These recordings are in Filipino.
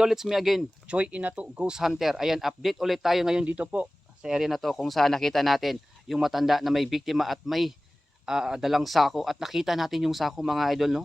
Idol, it's me again, Choi Inato, Ghost Hunter. Ayan, update ulit tayo ngayon dito po sa area na to kung saan nakita natin yung matanda na may biktima at may ah, dalang sako at nakita natin yung sako mga idol no.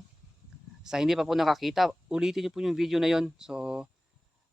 Sa hindi pa po nakakita, ulitin niyo po yung video na yon. So,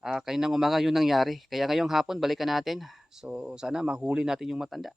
ah kaninang umaga yun nangyari. Kaya ngayong hapon, balikan natin. So, sana mahuli natin yung matanda.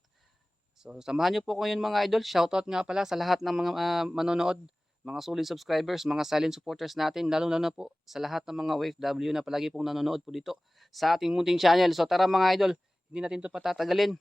So, samahan niyo po ko yun mga idol. Shoutout nga pala sa lahat ng mga ah, manonood mga solid subscribers, mga silent supporters natin, lalo na po sa lahat ng mga OFW na palagi pong nanonood po dito sa ating munting channel. So tara mga idol, hindi natin to patatagalin.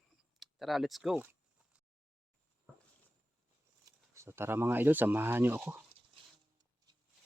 Tara, let's go. So tara mga idol, samahan nyo ako.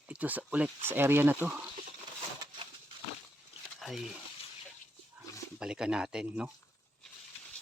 Ito sa, ulit sa area na to. Ay, balikan natin, no?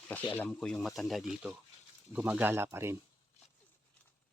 Kasi alam ko yung matanda dito, gumagala pa rin.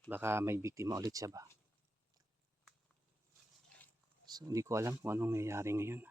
Baka may biktima ulit siya ba? So, hindi ko alam kung anong nangyayari ngayon.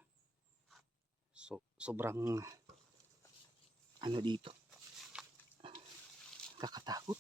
So, sobrang ano dito. Kakatakot.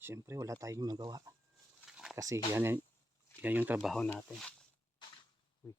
Siyempre, wala tayong magawa. Kasi yan, yan, yung trabaho natin. Uy.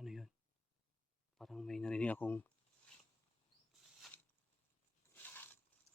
Ano yun? Parang may narinig akong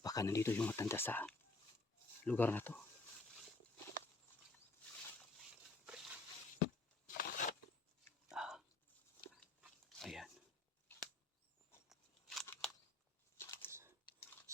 baka nandito yung matanda sa lugar na to.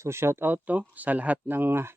So shout out to sa lahat ng ah,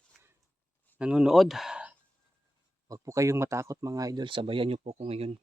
nanonood. Huwag po kayong matakot mga idol. Sabayan niyo po ko ngayon.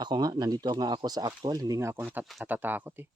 Ako nga, nandito nga ako sa actual. Hindi nga ako natat- natatakot eh.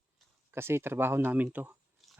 Kasi trabaho namin to.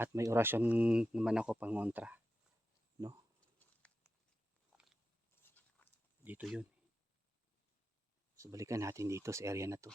At may orasyon naman ako pangontra. No? Dito yun. So natin dito sa area na to.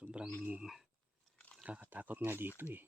Sobrang nakakatakot nga dito eh.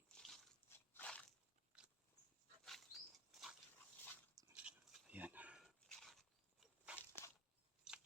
Ayan.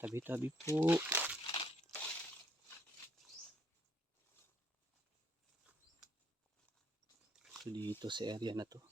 Tabi-tabi po. So dito sa area na to.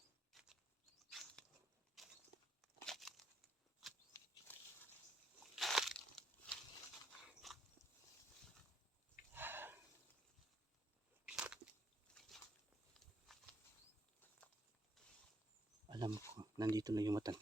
Alam ko, nandito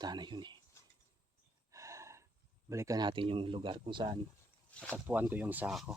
matanda na yun eh. Balikan natin yung lugar kung saan natagpuan ko yung sako.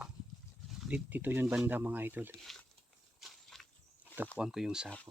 Dito, yun banda mga idol eh. Natagpuan ko yung sako.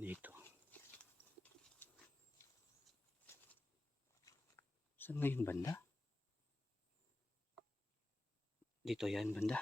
Dito. Saan nga yung banda? Dito yan banda.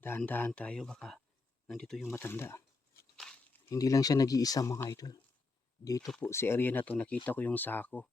Dahan-dahan tayo baka nandito yung matanda. Hindi lang siya nag-iisa mga idol. Dito po sa area na to nakita ko yung sako.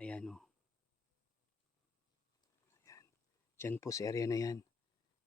Ayan o. Ayan. Diyan po sa area na yan.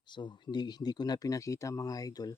So hindi hindi ko na pinakita mga idol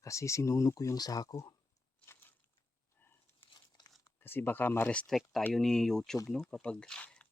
kasi sinunog ko yung sako. Kasi baka ma-restrict tayo ni YouTube no kapag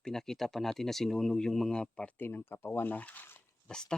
pinakita pa natin na sinunog yung mga parte ng katawan na basta.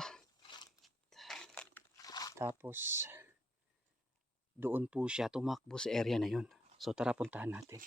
Tapos doon po siya tumakbo sa area na yun. So tara puntahan natin.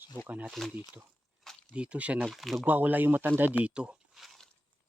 Subukan natin dito. Dito siya nag nagwawala yung matanda dito.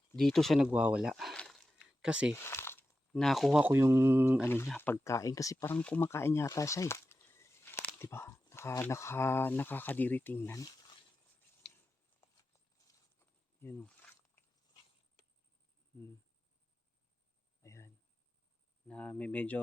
Dito siya nagwawala. Kasi nakuha ko yung ano niya pagkain kasi parang kumakain yata siya eh. 'Di ba? Naka naka nakakadiri tingnan. Yan oh. Hmm. Na may medyo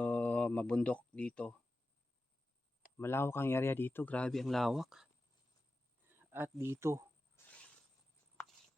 mabundok dito. Malawak ang area dito. Grabe ang lawak. At dito.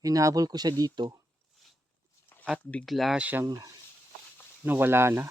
Hinabol ko siya dito. At bigla siyang nawala na.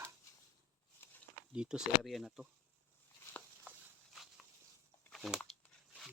Dito sa area na to. Oh.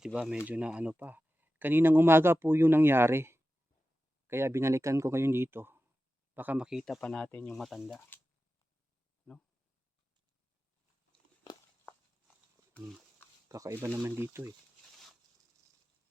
Diba medyo na ano pa. Kaninang umaga po yung nangyari. Kaya binalikan ko ngayon dito baka makita pa natin yung matanda. Hmm. Kakaiba naman dito eh.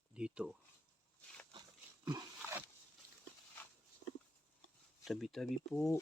Dito. Tabi-tabi po.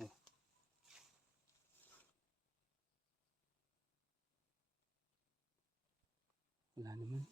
Oh. Wala naman.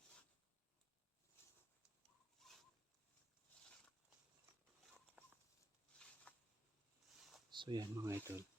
So yan mga idol.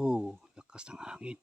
Oh, lakas ng hangin.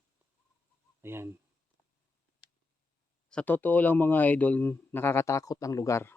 Ayan. Sa totoo lang mga idol, nakakatakot ang lugar.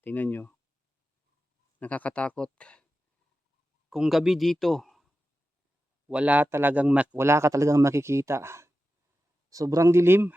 Tingnan nyo. Nakakatakot. Kung gabi dito, wala talagang wala ka talagang makikita. Sobrang dilim.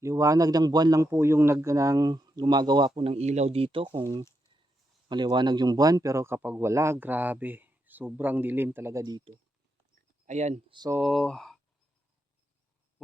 Liwanag ng buwan lang po yung nag nang gumagawa po ng ilaw dito kung maliwanag yung buwan pero kapag wala, grabe. Sobrang dilim talaga dito. Ayan, so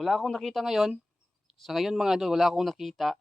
wala akong nakita ngayon. Sa ngayon mga idol, wala akong nakita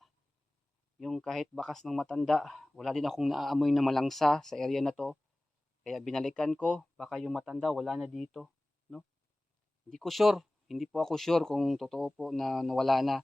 yung kahit bakas ng matanda. Wala din akong naaamoy na malangsa sa area na to. Kaya binalikan ko, baka yung matanda wala na dito, no? Hindi ko sure, hindi po ako sure kung totoo po na nawala na.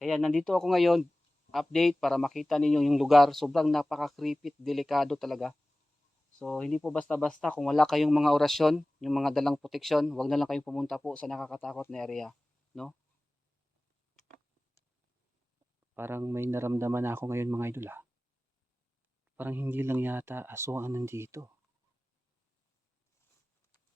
Kaya nandito ako ngayon, update para makita ninyo yung lugar. Sobrang napaka-creepy, delikado talaga. So hindi po basta-basta kung wala kayong mga orasyon, yung mga dalang proteksyon, wag na lang kayong pumunta po sa nakakatakot na area, no? Parang may naramdaman ako ngayon mga idol ah. Parang hindi lang yata aswang nandito.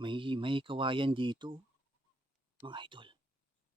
May may kawayan dito. Mga idol,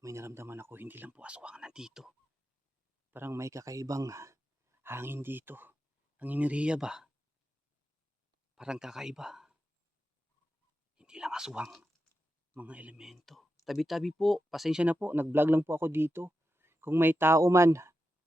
may naramdaman ako hindi lang po aswang nandito. Parang may kakaibang hangin dito. Ang iniriya ba? Parang kakaiba. Hindi lang aswang. Mga elemento. Tabi-tabi po. Pasensya na po. Nag-vlog lang po ako dito. Kung may tao man,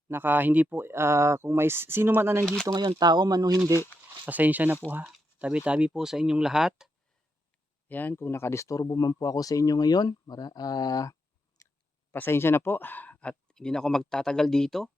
naka hindi po, ah, kung may sino man na nandito ngayon, tao man o hindi, pasensya na po ha. Tabi-tabi po sa inyong lahat. Yan, kung nakadisturbo man po ako sa inyo ngayon, mara, ah, pasensya na po. At hindi na ako magtatagal dito.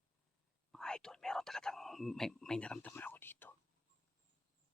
Meron talagang may, may naramdaman ako dito.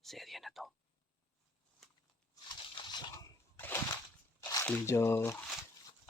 Sa area na to. So, medyo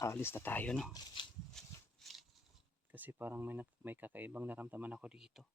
alis na tayo, no? Kasi parang may, may kakaibang naramdaman ako dito.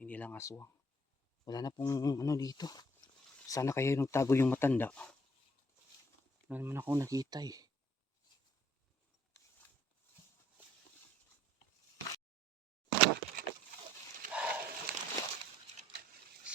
Hindi lang aswang. Wala na pong ano dito. Sana kaya yung tago yung matanda. Wala naman ako nakita eh.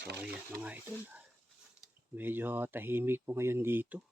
So ayan mga idol. Medyo tahimik po ngayon dito.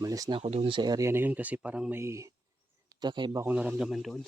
Malis na ako doon sa area na yun kasi parang may kakaiba akong naramdaman doon.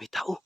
May tao.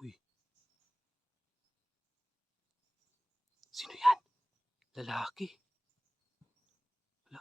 Uy. Sino yan? Lalaki. Wala.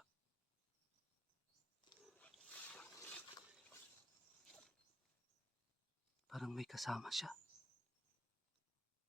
Parang may kasama siya.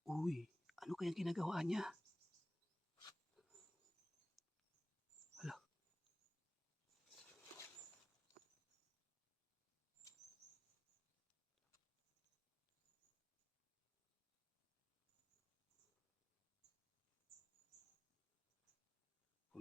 Uy, ano kayang ginagawa niya?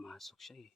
Pumasok siya eh.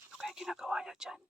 Ano kaya ginagawa niya dyan?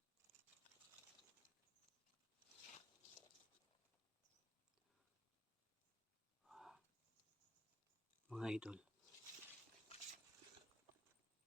Mga idol.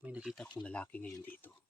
May nakita kong lalaki ngayon dito.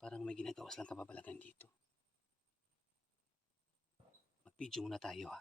Parang may ginagawas lang kababalagan dito. Mag-video muna tayo ha.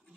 Ano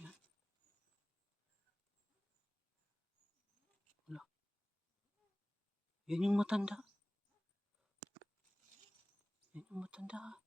yan? Yung matanda. Yan yung matanda.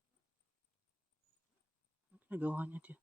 Ano ginagawa niya diyan?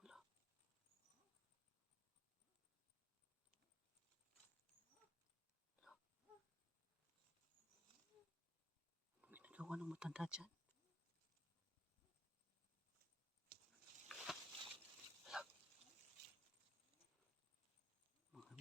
Wala. Ginagawa ng matanda dyan?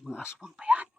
Mga aswang pa yan.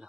Wala.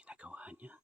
Ginagawa niya?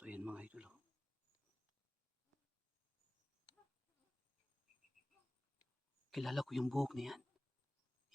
So yan mga idol. oh. Kilala ko yung buhok na yan.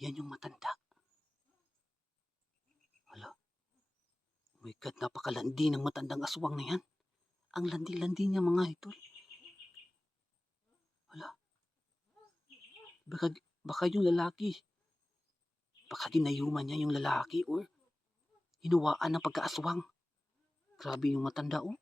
Yan yung matanda. Hala. Oh my God, napakalandi ng matandang aswang na yan. Ang landi-landi niya mga idol. Hala. Baka, baka yung lalaki. Baka ginayuman niya yung lalaki or hinuwaan ng pagkaaswang. Grabe yung matanda oh.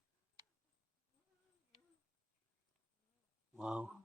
Wow.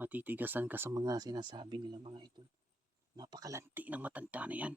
Matitigasan ka sa mga sinasabi nila mga idol. Napakalanti ng matanda na yan.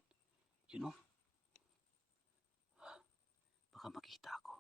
You know? Baka makita ako.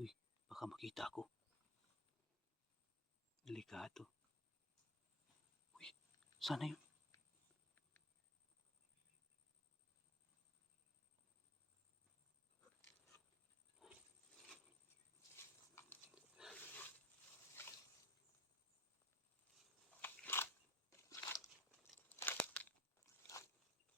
Uy, baka makita ako. Delikado. Uy, sana yun?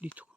Dito.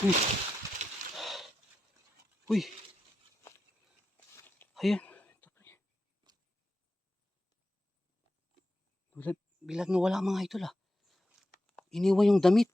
Uy! Uy! Ayan. Wala, bilag nawala mga idol ah. Iniwan yung damit.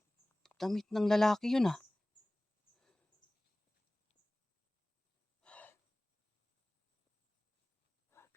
Damit ng lalaki yun ah.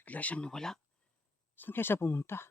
Bigla siyang nawala. Saan kaya siya pumunta?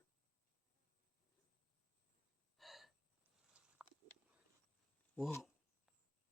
Wow.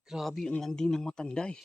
Grabe ang landi ng matanda eh.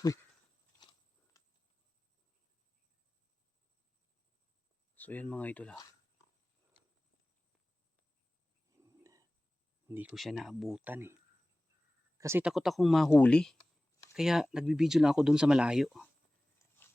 Uy. So yan mga idol ah. Hindi ko siya naabutan eh. Kasi takot akong mahuli. Kaya nagbibideo lang ako doon sa malayo.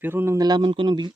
Pero nang nalaman ko ng bi-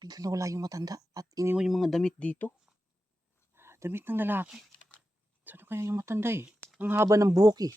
bigla nawala yung matanda at iniwan yung mga damit dito. Damit ng lalaki. Saan kaya yung matanda eh? Ang haba ng buhok eh.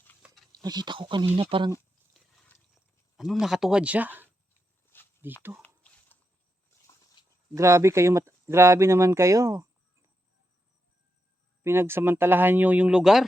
Nakita ko kanina parang ano nakatuwad siya. Dito. Grabe kayo mat grabe naman kayo. Pinagsamantalahan nyo yung lugar.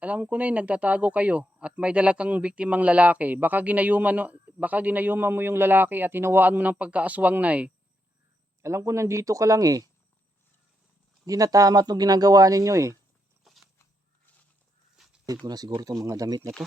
Alam ko na eh, nagtatago kayo at may dala kang biktimang lalaki. Baka ginayuman, baka ginayuman mo yung lalaki at hinawaan mo ng pagkaaswang na eh. Alam ko nandito ka lang eh. Hindi na tama itong ginagawa ninyo eh. Hindi ko na siguro itong mga damit na to.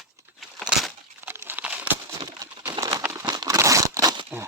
Ah.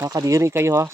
Kakadiri kayo ha.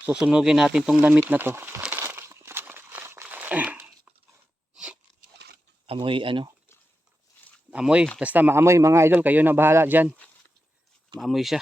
Susunugin natin itong damit na to. Amoy ano. Amoy. Basta maamoy mga idol. Kayo na bahala dyan. Maamoy siya.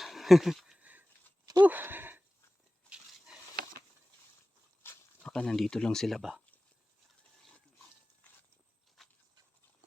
Whew. Nandito lang sila ba?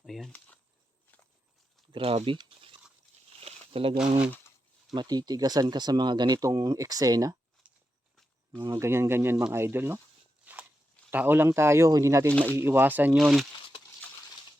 Ayan. Grabe. Talagang matitigasan ka sa mga ganitong eksena. Mga ganyan-ganyan mga idol, no? Tao lang tayo, hindi natin maiiwasan yon.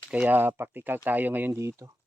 Kaya practical tayo ngayon dito.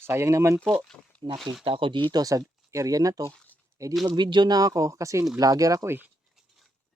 Sayang naman po, nakita ko dito sa area na to. Eh di mag-video na ako kasi vlogger ako eh.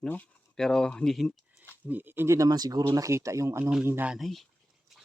No? Pero hindi, hindi, hindi naman siguro nakita yung ano ni nanay.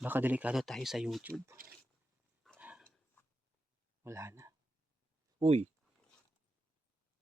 Baka delikado tayo sa YouTube. Wala na. Uy.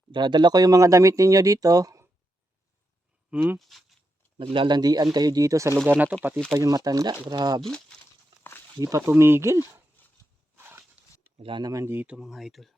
Dadala ko yung mga damit ninyo dito. Hmm? Naglalandian kayo dito sa lugar na to. Pati pa yung matanda. Grabe. Hindi pa tumigil. Wala naman dito mga idol.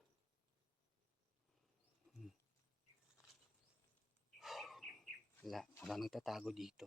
Wala. Wala nagtatago dito.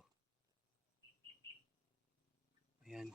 Ayan.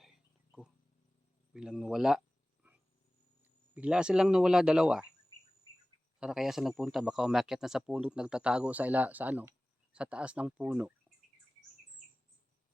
Ay, naku. Bilang nawala. Bigla silang nawala dalawa. Para kaya sa nagpunta baka umakyat na sa puno at nagtatago sa ila sa ano, sa taas ng puno.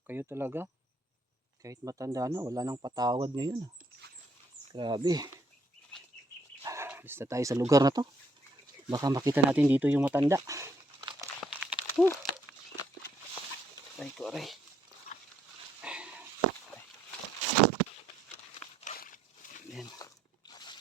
Kayo talaga kahit matanda na wala nang patawad ngayon. ah. Grabe. Na tayo sa lugar na to. Baka makita natin dito yung matanda. Huh. Aray ko, aray. Ayan.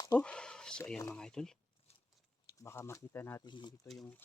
Oh, so ayan mga idol. Baka makita natin dito yung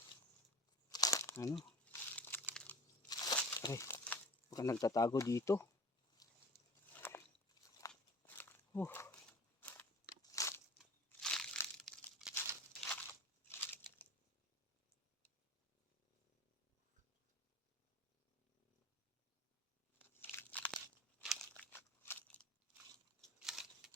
ano. Aray, baka nagtatago dito. Oh.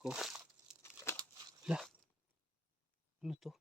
Ako. Hala. Ano to?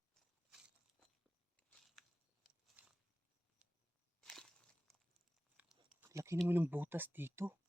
Laki naman ng butas dito.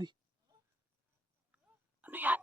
Uy. Ano yan?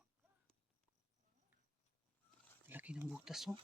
Laki ng butas oh.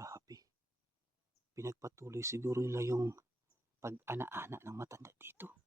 Grabe. Pinagpatuloy siguro nila yung pag-ana-ana ng matanda dito.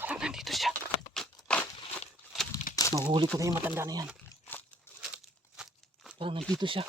Parang nandito siya. Mahuli ko na yung matanda na yan. Parang nandito siya.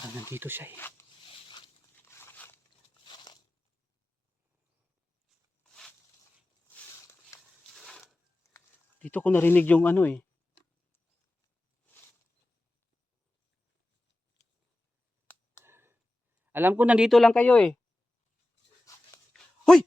Parang nandito siya eh. Dito ko narinig yung ano eh. Alam ko nandito lang kayo eh. Hoy!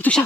Ito siya.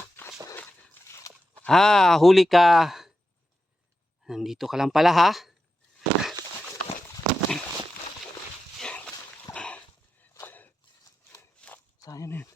Ah, huli ka. Nandito ka lang pala ha. Sayang na yan.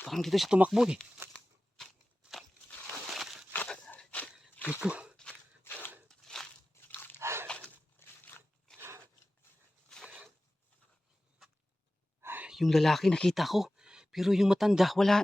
Parang dito siya tumakbo eh. Dito. Yung lalaki nakita ko. Pero yung matanda, wala.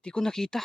Hindi ko nakita.